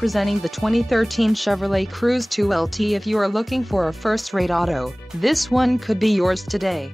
presenting the 2013 Chevrolet Cruze 2 LT if you are looking for a first-rate auto, this one could be yours today.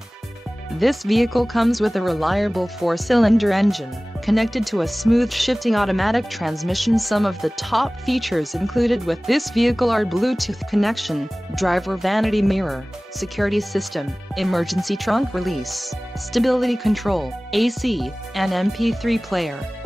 This vehicle comes with a reliable four-cylinder engine, connected to a smooth shifting automatic transmission. Some of the top features included with this vehicle are Bluetooth connection, driver vanity mirror, security system, emergency trunk release, stability control, AC, and MP3 player.